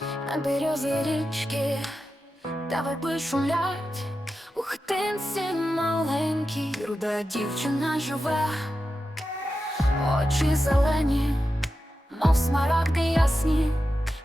на березі річки, та верби шумлять, у хатинці маленькій, руда дівчина живе, очі зелені, мов смарагди ясні,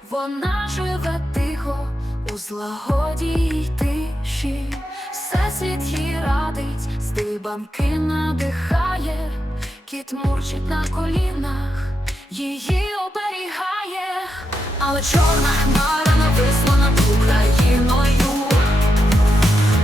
вона живе тихо, у злагоді й тиші, всесвіт їй радить, здибанки надихає, кіт мурчить на колінах, її оберігає, але чорна хмара нависла над Україною.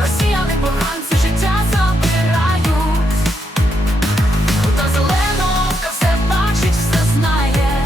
Росіяни поганці життя забирають, та зеленовка все бачить, все знає.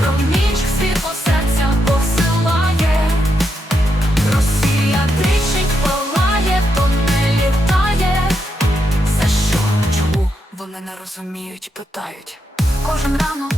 Проміч світло серця посилає, Росія тричить, палає, то не літає. За що, чому вони не розуміють, питають. Кожен ранок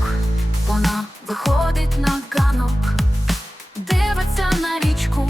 вона виходить на ганок, дивиться на річку,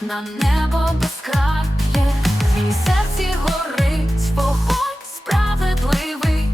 на небо безкрає, в її серці горить вогонь справедливий.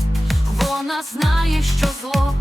Вона знає, що зло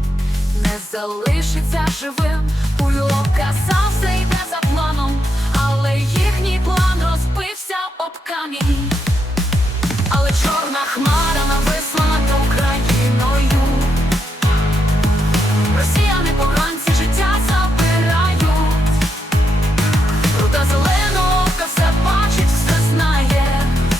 не залишиться живим. у казав,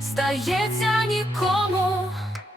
здається нікому,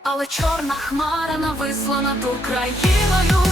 але чорна хмара нависла над Україною.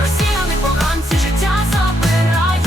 Росіяни поганці життя забирають.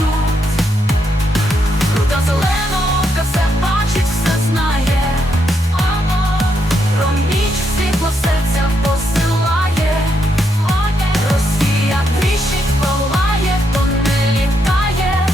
Рута зеленовка все бачить, все знає. Проміч світло серця посилає. Росія тріщить, палає, то не літає.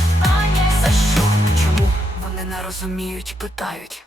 За що? Чому вони не розуміють, питають.